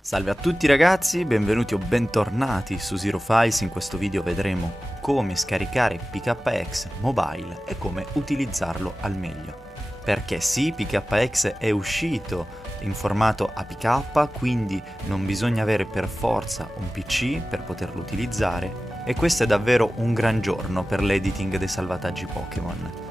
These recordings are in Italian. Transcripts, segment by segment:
Salve a tutti ragazzi, benvenuti o bentornati su Zero Files, in questo video vedremo come scaricare PKX Mobile e come utilizzarlo al meglio. Perché sì, PKX è uscito in formato APK, quindi non bisogna avere per forza un PC per poterlo utilizzare e questo è davvero un gran giorno per l'editing dei salvataggi Pokémon.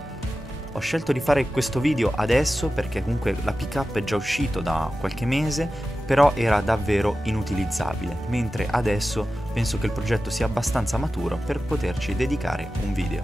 Ho scelto di fare questo video adesso perché comunque la pickup è già uscito da qualche mese, però era davvero inutilizzabile, mentre adesso penso che il progetto sia abbastanza maturo per poterci dedicare un video.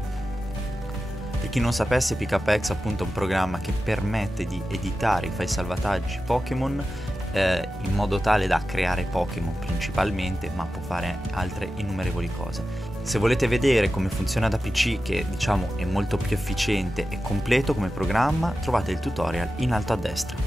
Per chi non sapesse, PKX è appunto un programma che permette di editare i file salvataggi Pokémon eh, in modo tale da creare Pokémon principalmente, ma può fare altre innumerevoli cose. Se volete vedere come funziona da PC, che diciamo è molto più efficiente e completo come programma, trovate il tutorial in alto a destra.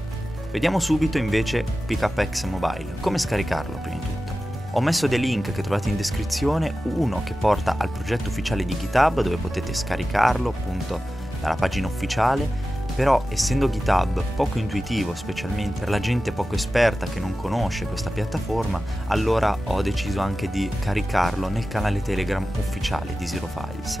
Vediamo subito invece PKX Mobile, come scaricarlo prima di tutto. Ho messo dei link che trovate in descrizione, uno che porta al progetto ufficiale di GitHub dove potete scaricarlo appunto dalla pagina ufficiale però essendo GitHub poco intuitivo, specialmente per la gente poco esperta che non conosce questa piattaforma, allora ho deciso anche di caricarlo nel canale Telegram ufficiale di Zero Files.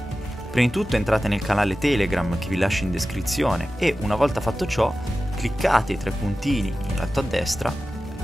Prima di tutto entrate nel canale Telegram che vi lascio in descrizione e una volta fatto ciò cliccate i tre puntini in alto a destra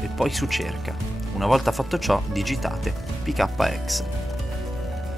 e poi su cerca. Una volta fatto ciò digitate PKX.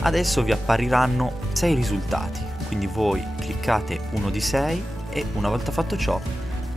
Adesso vi appariranno 6 risultati, quindi voi cliccate uno di 6 e una volta fatto ciò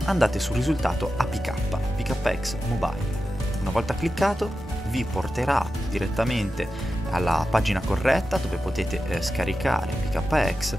andate sul risultato APK, PKX Mobile. Una volta cliccato vi porterà direttamente alla pagina corretta dove potete eh, scaricare PKX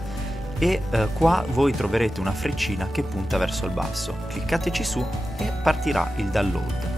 e eh, qua voi troverete una freccina che punta verso il basso. Cliccateci su e partirà il download.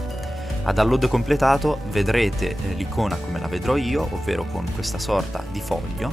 A download completato vedrete eh, l'icona come la vedrò io, ovvero con questa sorta di foglio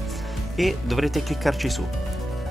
e dovrete cliccarci su.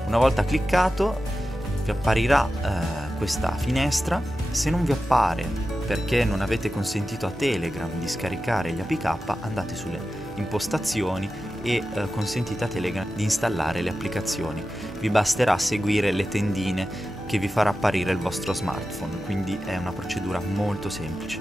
Una volta cliccato vi apparirà eh, questa finestra, se non vi appare perché non avete consentito a Telegram di scaricare gli APK, andate sulle impostazioni e eh, consentite a Telegram di installare le applicazioni. Vi basterà seguire le tendine che vi farà apparire il vostro smartphone, quindi è una procedura molto semplice.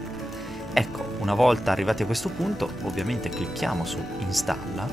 Ecco, una volta arrivati a questo punto, ovviamente clicchiamo su installa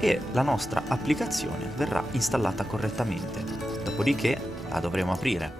e la nostra applicazione verrà installata correttamente. Dopodiché la dovremo aprire.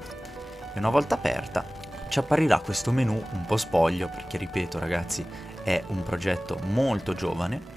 E una volta aperta ci apparirà questo menu un po' spoglio perché ripeto ragazzi è un progetto molto giovane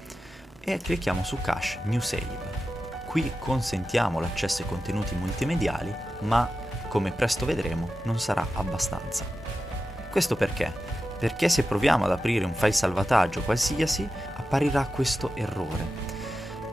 e clicchiamo su Cache New Save. Qui consentiamo l'accesso ai contenuti multimediali ma come presto vedremo non sarà abbastanza. Questo perché? Perché se proviamo ad aprire un file salvataggio qualsiasi apparirà questo errore.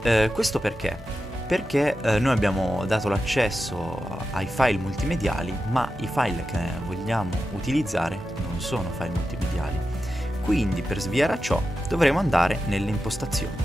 Eh, questo perché? Perché eh, noi abbiamo dato l'accesso ai file multimediali, ma i file che vogliamo utilizzare non sono file multimediali. Quindi per sviare a ciò dovremo andare nelle impostazioni.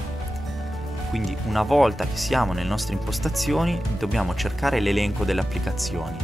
Quindi una volta che siamo nelle nostre impostazioni dobbiamo cercare l'elenco delle applicazioni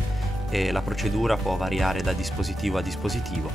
e la procedura può variare da dispositivo a dispositivo.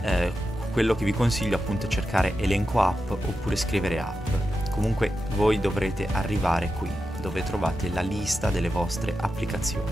Eh, quello che vi consiglio appunto è cercare elenco app oppure scrivere app. Comunque voi dovrete arrivare qui dove trovate la lista delle vostre applicazioni.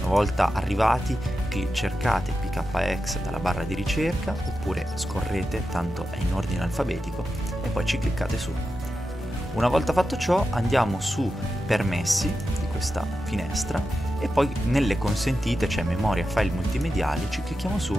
Una volta arrivati, cercate PKX dalla barra di ricerca oppure scorrete, tanto è in ordine alfabetico, e poi ci cliccate su. Una volta fatto ciò andiamo su permessi di questa finestra e poi nelle consentite, cioè memoria file multimediali, ci clicchiamo su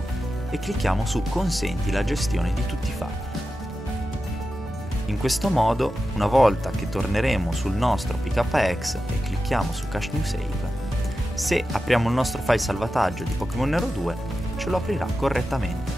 e clicchiamo su consenti la gestione di tutti i file. In questo modo, una volta che torneremo sul nostro PKX e clicchiamo su Cache New Save, se apriamo il nostro file salvataggio di Pokémon Nero 2, ce lo aprirà correttamente.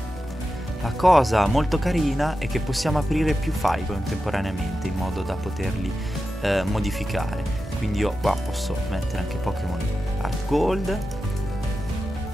La cosa molto carina è che possiamo aprire più file contemporaneamente in modo da poterli eh, modificare. Quindi io qua posso mettere anche Pokémon Art Gold,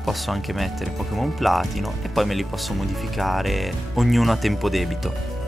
posso anche mettere Pokémon Platino e poi me li posso modificare ognuno a tempo debito.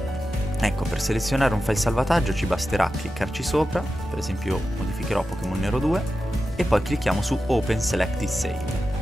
Ecco, per selezionare un file salvataggio ci basterà cliccarci sopra, per esempio modificherò Pokémon Nero 2, e poi clicchiamo su Open Selected Save.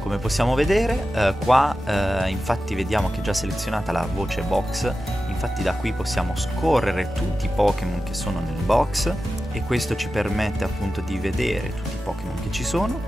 Come possiamo vedere, eh, qua eh, infatti vediamo che è già selezionata la voce box, infatti da qui possiamo scorrere tutti i Pokémon che sono nel box e questo ci permette appunto di vedere tutti i Pokémon che ci sono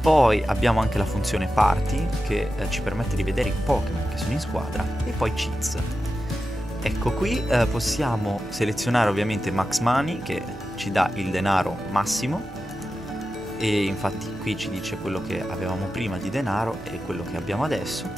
Poi abbiamo anche la funzione Party che eh, ci permette di vedere i Pokémon che sono in squadra e poi Cheats. Ecco qui eh, possiamo selezionare ovviamente Max Money che ci dà il denaro massimo. E infatti qui ci dice quello che avevamo prima di denaro e quello che abbiamo adesso.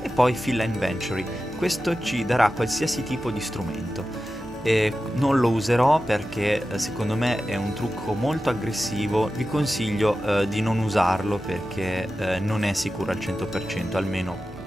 E poi Fill Inventory questo ci darà qualsiasi tipo di strumento. E non lo userò perché eh, secondo me è un trucco molto aggressivo. Vi consiglio eh, di non usarlo perché eh, non è sicuro al 100% almeno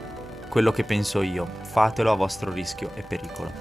quello che penso io. Fatelo a vostro rischio e pericolo.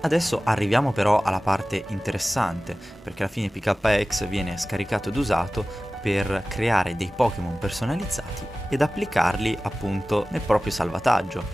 Adesso arriviamo però alla parte interessante, perché alla fine PKX viene scaricato ed usato per creare dei Pokémon personalizzati ed applicarli appunto nel proprio salvataggio.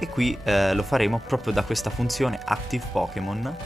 E qui eh, lo faremo proprio da questa funzione Active Pokémon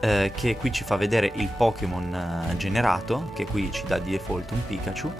eh, che qui ci fa vedere il Pokémon eh, generato che qui ci dà di default un Pikachu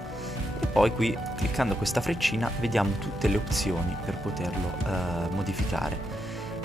e poi qui cliccando questa freccina vediamo tutte le opzioni per poterlo eh, modificare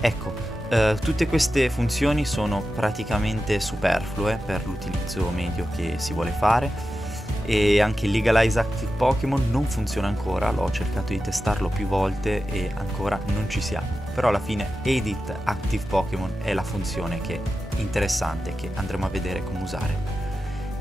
ecco eh, tutte queste funzioni sono praticamente superflue per l'utilizzo medio che si vuole fare e anche il Legalize Active Pokémon non funziona ancora, l'ho cercato di testarlo più volte e ancora non ci siamo. Però alla fine Edit Active Pokémon è la funzione che è interessante, che andremo a vedere come usare.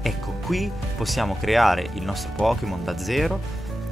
Ecco, qui possiamo creare il nostro Pokémon da zero.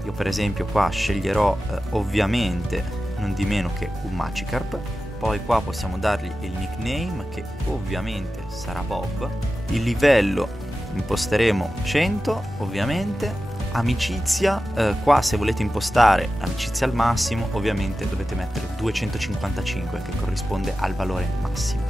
Io per esempio qua sceglierò eh, ovviamente non di meno che un Magikarp. Poi qua possiamo dargli il nickname che ovviamente sarà Bob. Il livello imposteremo 100 ovviamente amicizia eh, qua se volete impostare amicizia al massimo ovviamente dovete mettere 255 che corrisponde al valore massimo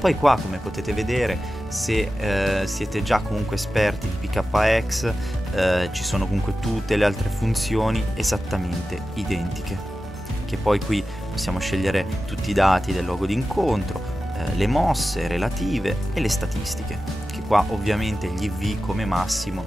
poi qua come potete vedere se eh, siete già comunque esperti di PKX eh, ci sono comunque tutte le altre funzioni esattamente identiche che poi qui possiamo scegliere tutti i dati del logo d'incontro eh, le mosse relative e le statistiche qua ovviamente gli IV come massimo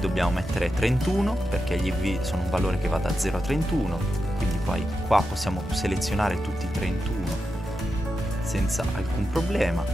dobbiamo mettere 31 perché gli IV sono un valore che va da 0 a 31 quindi poi qua possiamo selezionare tutti i 31 senza alcun problema.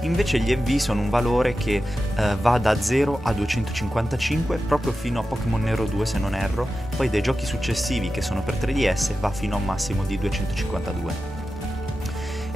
Invece gli EV sono un valore che eh, va da 0 a 255 proprio fino a Pokémon Nero 2 se non erro. Poi dei giochi successivi che sono per 3DS va fino a un massimo di 252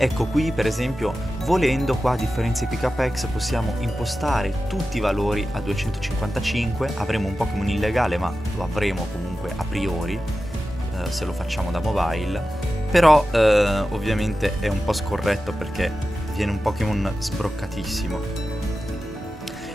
Ecco qui per esempio volendo qua a differenza di PKX possiamo impostare tutti i valori a 255, avremo un Pokémon illegale ma lo avremo comunque a priori eh, se lo facciamo da mobile, però eh, ovviamente è un po' scorretto perché viene un Pokémon sbroccatissimo.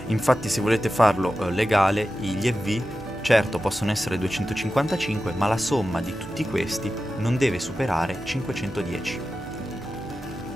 Infatti se volete farlo eh, legale gli EV certo possono essere 255 ma la somma di tutti questi non deve superare 510.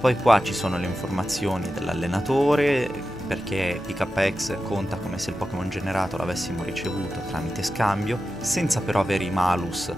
Poi qua ci sono le informazioni dell'allenatore, perché PKX conta come se il Pokémon generato l'avessimo ricevuto tramite scambio, senza però avere i malus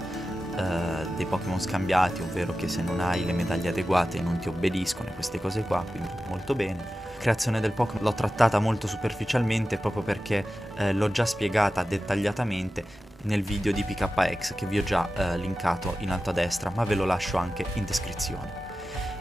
eh, dei Pokémon scambiati, ovvero che se non hai le medaglie adeguate non ti obbediscono e queste cose qua, quindi molto bene. Creazione del Pokémon l'ho trattata molto superficialmente proprio perché eh, l'ho già spiegata dettagliatamente nel video di PKX che vi ho già eh, linkato in alto a destra, ma ve lo lascio anche in descrizione.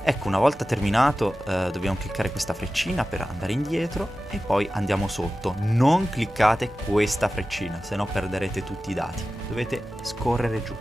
Ecco, una volta terminato eh, dobbiamo cliccare questa freccina per andare indietro e poi andiamo sotto. Non cliccate questa freccina, se no perderete tutti i dati. Dovete scorrere giù.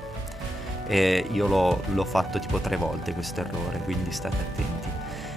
E io l'ho fatto tipo tre volte questo errore, quindi state attenti.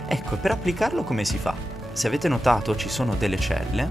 Ecco, per applicarlo come si fa? Se avete notato ci sono delle celle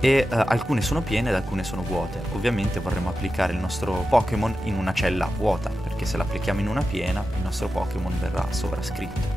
e uh, alcune sono piene ed alcune sono vuote. Ovviamente vorremmo applicare il nostro Pokémon in una cella vuota, perché se l'applichiamo in una piena il nostro Pokémon verrà sovrascritto.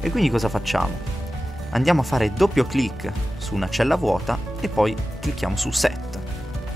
E quindi cosa facciamo? Andiamo a fare doppio clic su una cella vuota e poi clicchiamo su Set.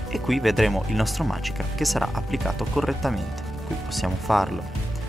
E qui vedremo il nostro Magikarp che sarà applicato correttamente. Qui possiamo farlo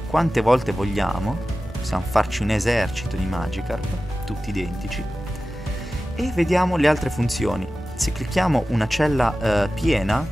quante volte vogliamo, possiamo farci un esercito di Magikarp, tutti identici, e vediamo le altre funzioni se clicchiamo una cella eh, piena,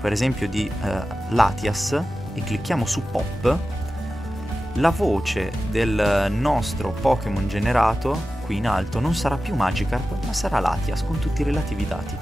per esempio di eh, Latias, e clicchiamo su Pop, la voce del nostro Pokémon generato qui in alto non sarà più Magikarp, ma sarà Latias con tutti i relativi dati.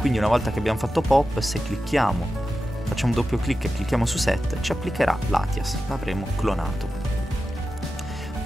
Quindi una volta che abbiamo fatto Pop, se clicchiamo, facciamo doppio clic e clicchiamo su Set, ci applicherà Latias, l'avremo clonato.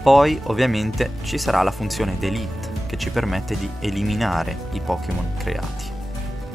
Poi ovviamente ci sarà la funzione Delete che ci permette di eliminare i Pokémon creati.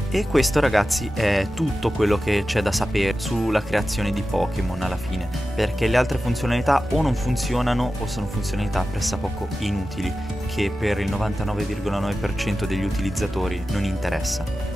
E questo ragazzi è tutto quello che c'è da sapere sulla creazione di Pokémon alla fine, perché le altre funzionalità o non funzionano o sono funzionalità pressappoco inutili, che per il 99,9% degli utilizzatori non interessa.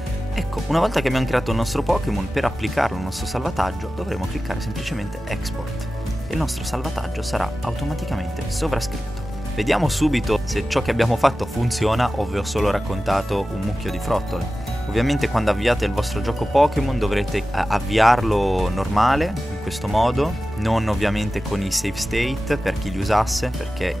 Ecco, una volta che abbiamo creato il nostro Pokémon, per applicarlo al nostro salvataggio dovremo cliccare semplicemente Export e il nostro salvataggio sarà automaticamente sovrascritto. Vediamo subito se ciò che abbiamo fatto funziona o vi ho solo raccontato un mucchio di frottole. Ovviamente quando avviate il vostro gioco Pokémon dovrete eh, avviarlo normale, in questo modo, non ovviamente con i save state per chi li usasse, perché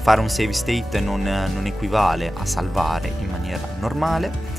fare un save state non, non equivale a salvare in maniera normale.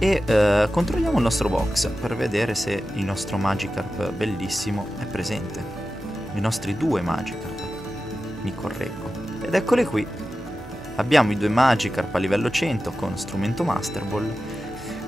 E eh, controlliamo il nostro box per vedere se il nostro Magikarp bellissimo è presente. I nostri due Magikarp, mi correggo. Ed eccoli qui. Abbiamo i due Magikarp a livello 100 con strumento Master Ball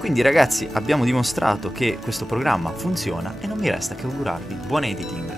quindi ragazzi abbiamo dimostrato che questo programma funziona e non mi resta che augurarvi buon editing.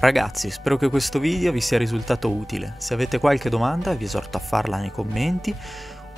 Ragazzi, spero che questo video vi sia risultato utile. Se avete qualche domanda vi esorto a farla nei commenti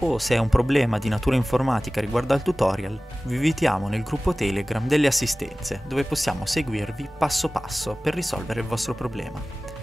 o se è un problema di natura informatica riguardo al tutorial, vi invitiamo nel gruppo Telegram delle assistenze, dove possiamo seguirvi passo passo per risolvere il vostro problema,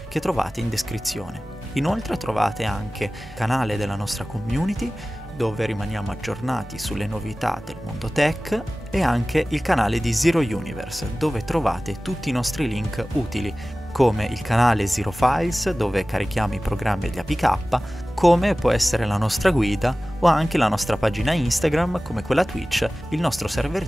che trovate in descrizione. Inoltre trovate anche il canale della nostra community dove rimaniamo aggiornati sulle novità del mondo tech e anche il canale di Zero Universe dove trovate tutti i nostri link utili come il canale Zero Files dove carichiamo i programmi e gli APK, come può essere la nostra guida o anche la nostra pagina Instagram come quella Twitch, il nostro server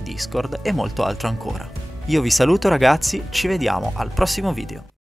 Discord e molto altro ancora. Io vi saluto ragazzi, ci vediamo al prossimo video.